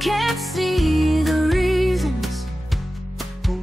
can't see the reasons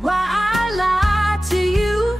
why I lied to you.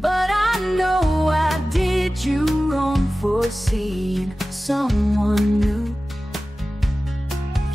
But I know I did you wrong for seeing someone new.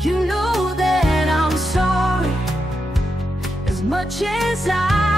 You know that I'm sorry as much as I.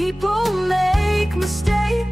People make mistakes.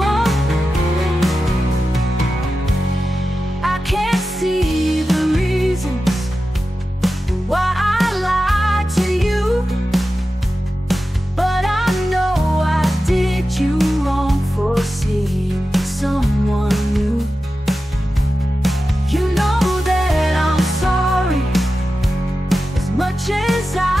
much as I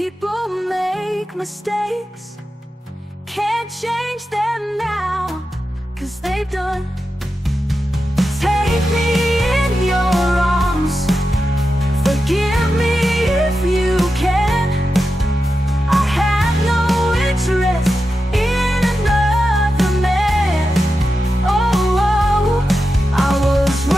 People make mistakes, can't change them now, cause they've done